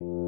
you